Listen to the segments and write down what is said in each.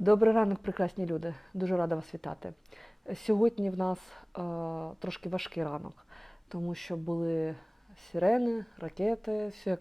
Добрий ранок, прекрасні люди. Дуже рада вас вітати. Сьогодні в нас е, трошки важкий ранок, тому що були сирени, ракети, все як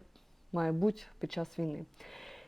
має бути під час війни.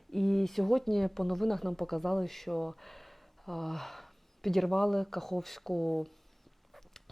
І сьогодні по новинах нам показали, що е, підірвали Каховську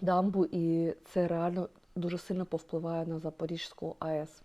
дамбу, і це реально дуже сильно повпливає на Запорізьку АЕС.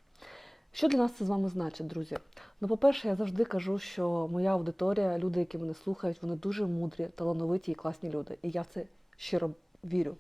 Що для нас це з вами значить, друзі? Ну, по-перше, я завжди кажу, що моя аудиторія, люди, які мене слухають, вони дуже мудрі, талановиті і класні люди. І я в це щиро вірю.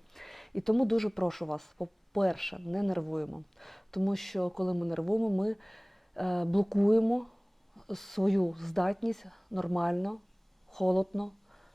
І тому дуже прошу вас, по-перше, не нервуємо. Тому що коли ми нервуємо, ми е, блокуємо свою здатність нормально, холодно,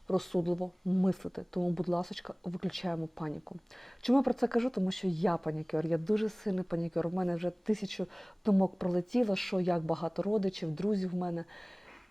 розсудливо мислити. Тому, будь ласка, виключаємо паніку. Чому я про це кажу? Тому що я панікер, я дуже сильний панікер. У мене вже тисячу думок пролетіло, що як багато родичів, друзів в мене.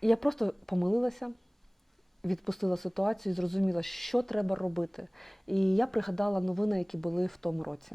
І я просто помилилася, відпустила ситуацію і зрозуміла, що треба робити. І я пригадала новини, які були в тому році.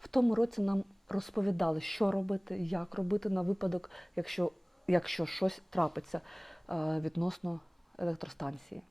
В тому році нам розповідали, що робити, як робити на випадок, якщо, якщо щось трапиться е, відносно електростанції.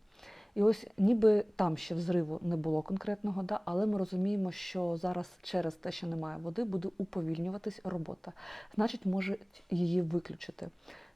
І ось ніби там ще взриву не було конкретного, да, але ми розуміємо, що зараз через те, що немає води, буде уповільнюватись робота. Значить, може її виключити.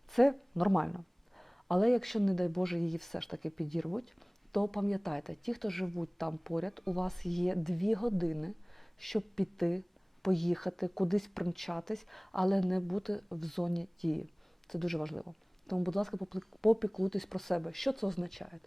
Це нормально. Але якщо, не дай Боже, її все ж таки підірвуть, то пам'ятайте, ті, хто живуть там поряд, у вас є дві години, щоб піти, поїхати, кудись примчатись, але не бути в зоні дії. Це дуже важливо. Тому, будь ласка, попіклуйтесь про себе. Що це означає?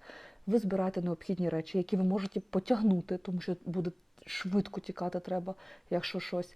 Ви збираєте необхідні речі, які ви можете потягнути, тому що буде швидко тікати треба, якщо щось.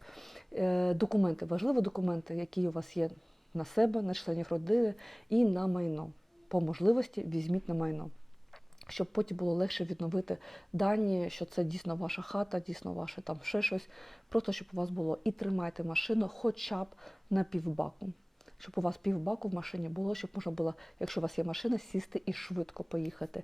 Е, Документи, важливі документи, які у вас є на себе, на членів родини і на майно. По можливості візьміть на майно. Щоб потім було легше відновити дані, що це дійсно ваша хата, дійсно ваше там ще щось. Просто щоб у вас було і тримайте машину хоча б на півбаку. Щоб у вас півбаку в машині було, щоб можна було, якщо у вас є машина, сісти і швидко поїхати.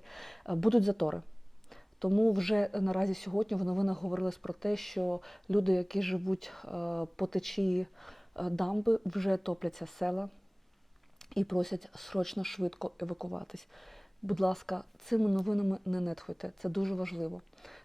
Е, Будуть затори. Тому вже наразі сьогодні в новинах говорилось про те, що люди, які живуть е, по течії е, дамби, вже топляться села і просять срочно швидко евакуватись. Будь ласка, цими новинами не нетхуйте, це дуже важливо.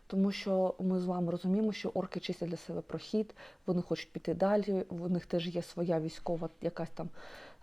Тому що ми з вами розуміємо, що орки чистять для себе прохід, вони хочуть піти далі, в них теж є своя військова якась там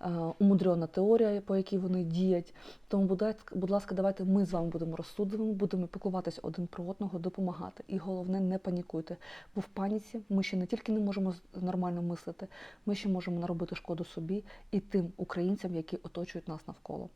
е, умудрена теорія, по якій вони діють. Тому, будь ласка, давайте ми з вами будемо розсудливими, будемо піклуватися один про одного, допомагати. І головне, не панікуйте. Бо в паніці ми ще не тільки не можемо нормально мислити, ми ще можемо наробити шкоду собі і тим українцям, які оточують нас навколо.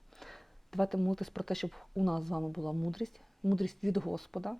Давайте молитись про те, щоб у нас з вами була мудрість, мудрість від Господа,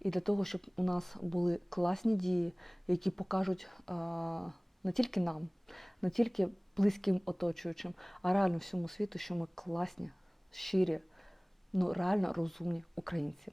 і для того, щоб у нас були класні дії, які покажуть не тільки нам, не тільки близьким оточуючим, а реально всьому світу, що ми класні, щирі, ну реально розумні українці.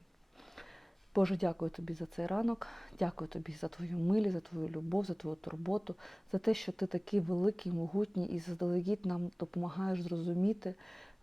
Боже, дякую тобі за цей ранок, дякую тобі за твою милість, за твою любов, за твою турботу, за те, що ти такий великий, могутній і заздалегідь нам допомагаєш зрозуміти,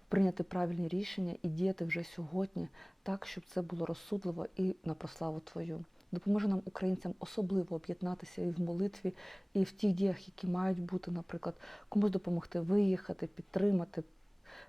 прийняти правильні рішення і діяти вже сьогодні так, щоб це було розсудливо і на прославу Твою. Допоможи нам, українцям, особливо об'єднатися і в молитві, і в тих діях, які мають бути, наприклад, комусь допомогти виїхати, підтримати,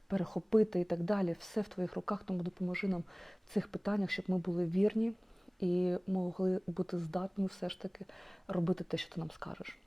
перехопити і так далі. Все в твоїх руках, тому допоможи нам в цих питаннях, щоб ми були вірні і могли бути здатні все ж таки робити те, що ти нам скажеш.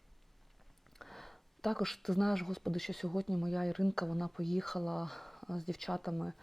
Також ти знаєш, Господи, що сьогодні моя Іринка вона поїхала з дівчатами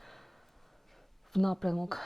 в напрямок,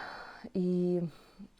і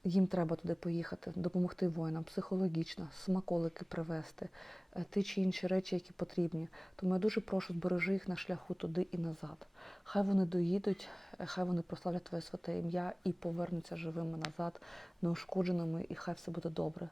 їм треба туди поїхати, допомогти воїнам психологічно, смаколики привезти, е, ті чи інші речі, які потрібні. Тому я дуже прошу, збережи їх на шляху туди і назад. Хай вони доїдуть, е, хай вони прославлять Твоє святе ім'я і повернуться живими назад, неушкодженими, і хай все буде добре.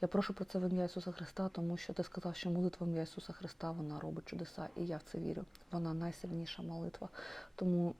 Я прошу про це в ім'я Ісуса Христа, тому що ти сказав, що молитва в ім'я Ісуса Христа вона робить чудеса, і я в це вірю. Вона найсильніша молитва. Тому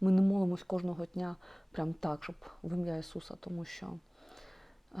ми не молимось кожного дня прям так, щоб в ім'я Ісуса, тому що а,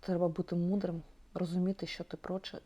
треба бути мудрим, розуміти, що ти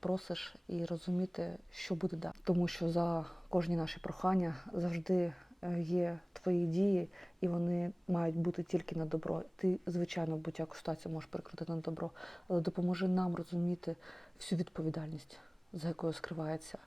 просиш, і розуміти, що буде далі. Тому що за кожні наші прохання завжди е, є твої дії, і вони мають бути тільки на добро. Ти, звичайно, в будь-яку ситуацію можеш перекрутити на добро, але допоможи нам розуміти всю відповідальність, за якою скривається,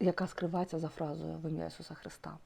яка скривається за фразою в ім'я Ісуса Христа.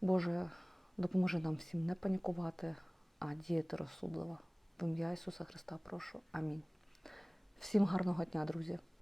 Боже, допоможи нам всім не панікувати, а діяти розсудливо. В ім'я Ісуса Христа прошу. Амінь. Всім гарного дня, друзі!